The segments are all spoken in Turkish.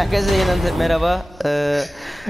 Herkese yeniden merhaba. Ee,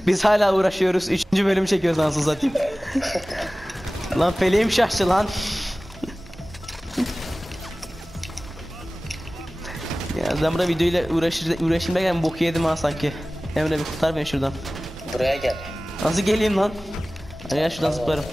biz hala uğraşıyoruz. Üçüncü bölüm çekiyoruz ansız satayım. lan feleğim şaştı lan. ya ben burada videoyla uğraşır, uğraşayım derken boku yedim ha sanki. Emre bir kurtar beni şuradan. Buraya gel. Nasıl geleyim lan? Hadi gel şuradan zıplarım.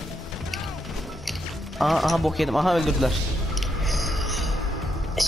Aha aha bok yedim. Aha öldürdüler.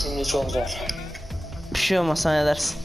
Şimdi çok zor. Bir şey olmaz sen edersin.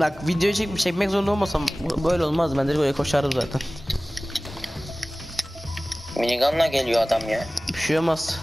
Bak video çek çekmek zorunda olmasam böyle olmaz ben de böyle koşardım zaten. Minigunla geliyor adam ya. Bir şey olmaz.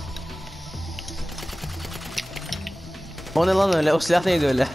O ne lan öyle? O silah neydi öyle?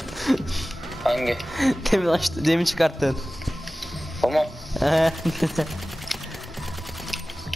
Hangi? demin açtı, demin çıkarttın. Bu mu?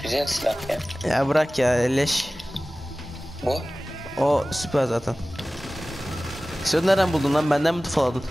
Güzel silah ya. ya bırak ya leş. Bu? O süper zaten. Sen nereden buldun lan? Benden mi tufaladın?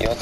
Yok.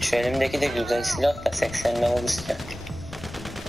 Şu elimdeki de güzel silah da 80 level istiyor.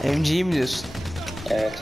MG'yi mi diyorsun? Evet.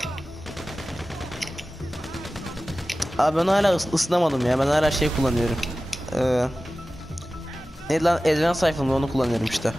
Abi ben hala ıs- ısınamadım ya. Ben hala şey kullanıyorum. Ee, neydi lan? Rifle mı? Onu kullanıyorum işte.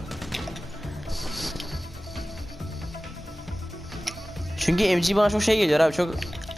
Çünkü MG bana çok şey geliyor abi. Çok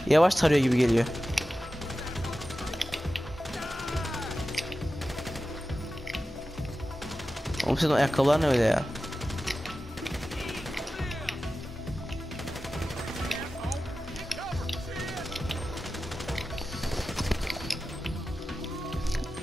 yavaş tarıyor gibi geliyor. Oğlum senin ayakkabılar ne öyle ya?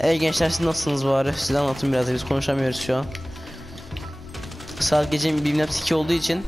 Ey gençler siz nasılsınız bari? Size anlatın biraz da biz konuşamıyoruz şu an. Saat gece bilmem 2 olduğu için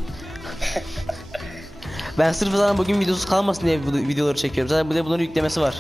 Ben sırf zaten bugün videosuz kalmasın diye bu videoları çekiyorum. Zaten de bunların yüklemesi var.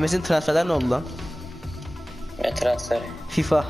MS'in transferler ne oldu lan? Ve transferi. FIFA.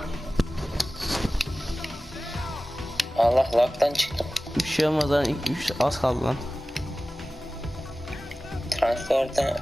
Allah laktan çıktım. Bir şey olmaz lan. ilk üç- az kaldı lan. Transferde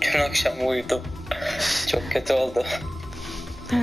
dün akşam uyudum. çok kötü oldu.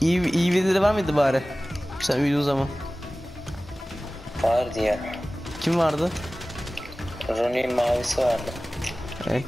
İyi, iyi videoları var mıydı bari? Sen uyuduğun zaman. Vardı ya. Kim vardı? Rooney'in mavisi vardı. Ey.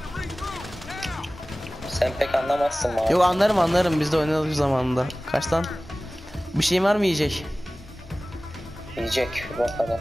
Sen pek anlamazsın mavi. Yok anlarım anlarım biz de oynadık zamanında. Kaç lan? Bir şey var mı yiyecek? Yiyecek bakalım.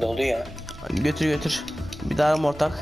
Dolu ya. Götür götür. Bir daha mı ortak?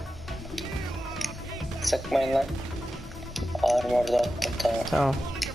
Sıkmayın lan. Armor da attım tamam. Tamam.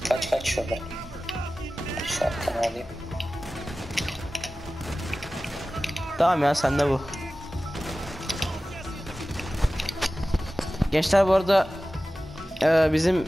Kaç kaç şurada. Şarttan alayım. Tamam ya sende bu. Gençler bu arada eee, bizim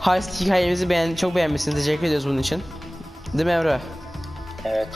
Heist hikayemizi beğen çok beğenmişsiniz. Teşekkür ediyoruz bunun için. Değil mi Emre? Evet.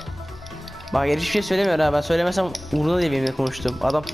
Bak hiçbir şey söylemiyor ha. Ben söylemesem uğruna diye benimle konuştum. Adam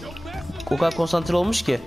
o kadar konsantre olmuş ki.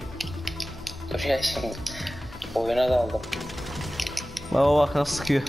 Dur ya şimdi. Oyuna daldım. Baba bak nasıl sıkıyor.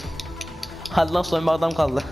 Hadi lan son bir adam kaldı.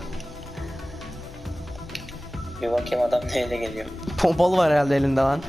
Bir bakayım adam neyle geliyor. Pompalı var herhalde elinde lan.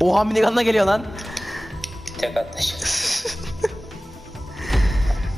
Oha minigunla geliyor lan. Tek atış.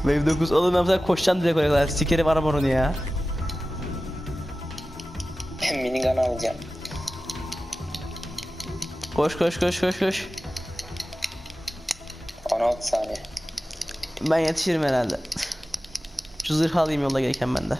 Wave 9 oğlum ben mesela koşacağım direkt oraya kadar. Sikerim araba onu ya. Ben minigun alacağım. Koş koş koş koş koş. 16 saniye. Ben yetişirim herhalde. Şu zırh alayım yolda gelirken ben de.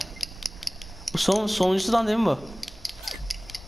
Bu son sonuncusu lan değil mi bu?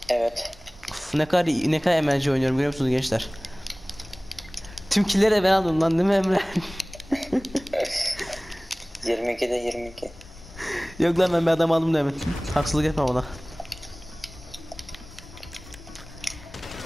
Evet. Uf, ne kadar ne kadar emelci oynuyorum görüyor musunuz gençler? Tüm killeri ben aldım lan değil mi Emre? 22'de 22. Yok lan ben bir adam aldım demin. Haksızlık etme bana.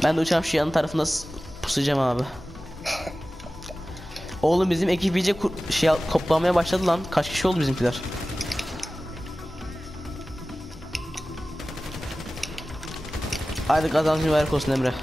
Ben de uçağım şu yan tarafında pusacağım abi. Oğlum bizim ekip iyice şey toplamaya başladı lan. Kaç kişi oldu bizimkiler? Haydi kazancın mübarek olsun Emre.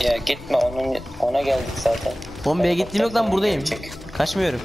Ya gitme onun ona geldik zaten. Bombe'ye gittiğim yok lan buradayım. Gelecek. Kaçmıyorum.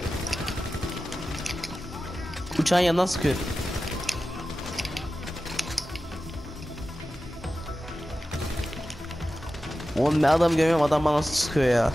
Uçağın yanından sıkıyor. Oğlum ben adam görmüyorum adam bana nasıl sıkıyor ya.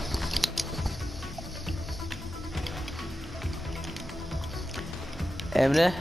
Emre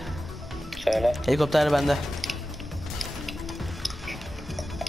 Söyle. helikopter bende.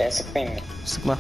Ben sıkmayayım mı? Sıkma.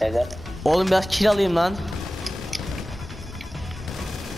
Neden? Oğlum biraz kill alayım lan.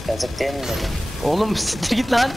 Yazık değil mi dedim? Oğlum siktir git lan.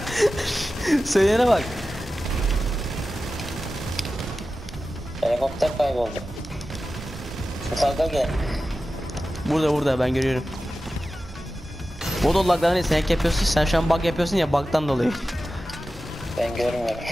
Söyleyene bak. Helikopter kayboldu. Yukarıda gel. Burada burada ben görüyorum. O da lagdan değil sen hack yapıyorsun sen şu an bug yapıyorsun ya bug'dan dolayı. Ben görmüyorum.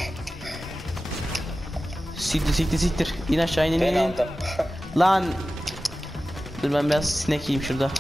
Siktir siktir siktir. İn aşağı in in in. Lan. Dur ben biraz sinek yiyeyim şurada.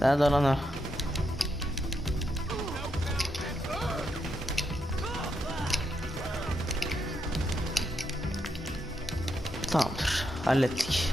Nerede lan o? Tamamdır. Hallettik.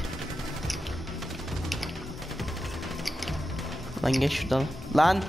Lan geç şuradan. Lan.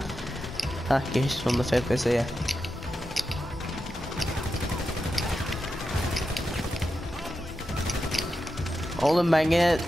Hah geç sonunda FPS'ye. Oğlum ben gene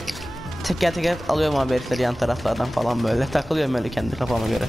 teker teker alıyorum abi herifleri yan taraflardan falan böyle takılıyorum öyle kendi kafama göre.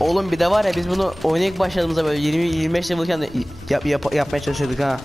Oğlum bir de var ya biz bunu oynayıp başladığımızda böyle 20-25 level'ken de yap, yap, yapmaya çalışıyorduk ha.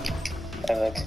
evet.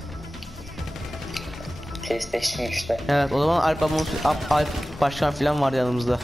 PlayStation 3'te. Evet o zaman Alp, Amos, Alp, Alp Başkan falan vardı yanımızda.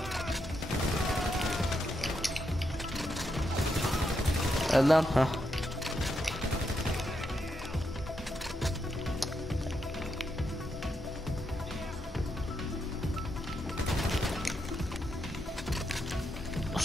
Hadi lan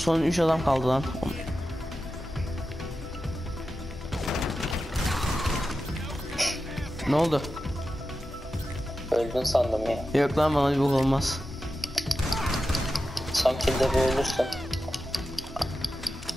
Son 3 adam kaldı lan. Ne oldu? Öldün sandım ya. Yok lan bana bir bok olmaz. Son kill'de bir ölürsün.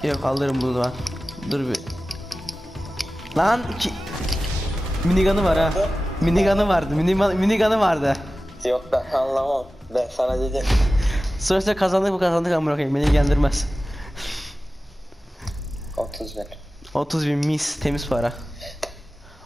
Yok alırım bunu ben. Dur bir. Lan ki... Minigun'ı var ha. Minigun'ı vardı. Mini minigun'ı vardı. Yok ben anlamam. Ben sana dedim. Sonuçta kazandık mı kazandık amına koyayım. Beni ilgilendirmez. 30 bin. 30 bin mis temiz para.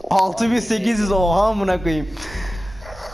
6800 oha amına koyayım.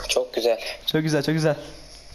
Çok güzel. Çok güzel çok güzel.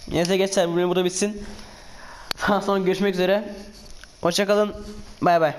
Neyse geçer bu bölüm burada bitsin. Daha sonra görüşmek üzere. Hoşçakalın. Bay bay.